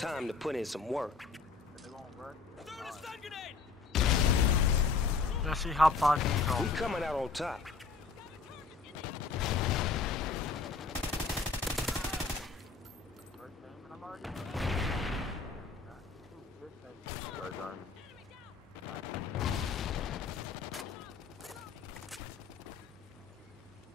Time to put in some work. Let's see how bad you go. We coming out on top.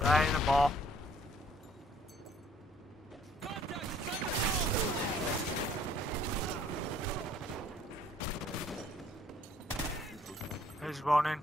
Right in the ball. He's running.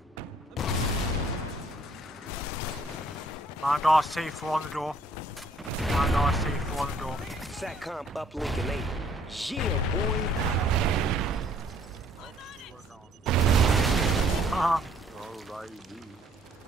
Mandar C4 on the door. Mandar C4 on the door. Satcom uplink enabled. Yeah, boy. Haha. Alrighty.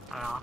Yeah.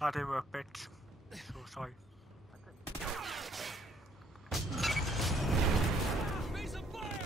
That didn't work, bitch. So sorry.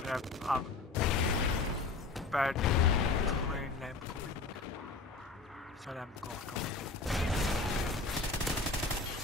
Yeah, um, bad train them coming. So them go, go.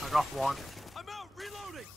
I got one. I'm out reloading.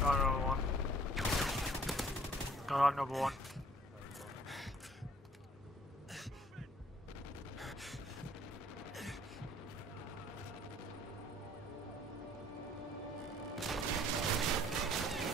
Got another one. Got another one.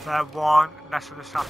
There one next to the statue,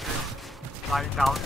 lying down.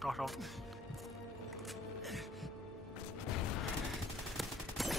Got him.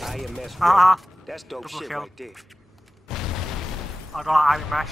IMS Ah, ready. That's dope Double shit kill. right there. I got IMS.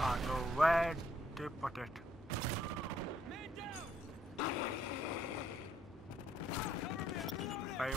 I know where to put it.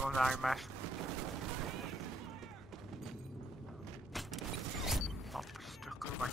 Want IMS. Up, stuck in We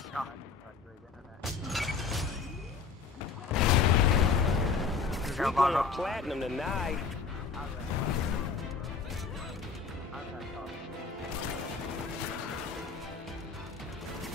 got one platinum tonight.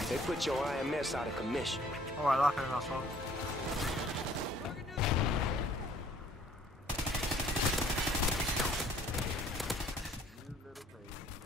They put your IMS out of commission. Alright, that is that's one.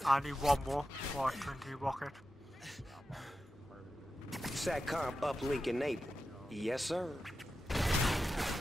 I need one more for a 20 rocket. Satcom uplink enabled. Yes, sir.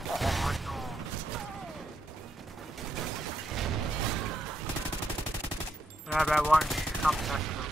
Oh. Yeah, that one comes next to the.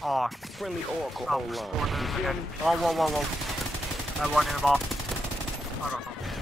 Oh, Friendly Oracle I'm online. spawning You feel again. me? Whoa, whoa, whoa, whoa. That one in the ball. I don't know.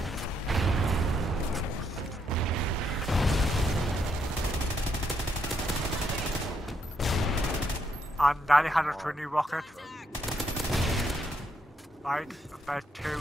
And Danny had a oh. trinity rocket. Right, about two.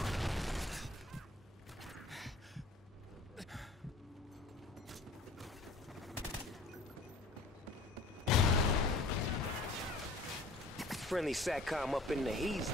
Friendly Satcom up in the heat.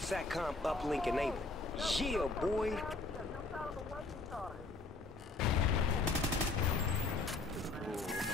Satcom uplink enabled. Yeah, boy.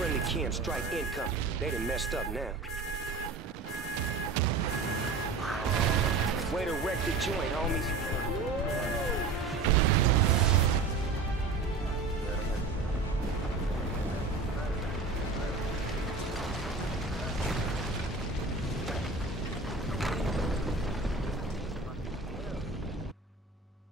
Friendly KEM Strike incoming. They done messed up now. Way to wreck the joint, homies.